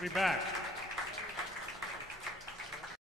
be back.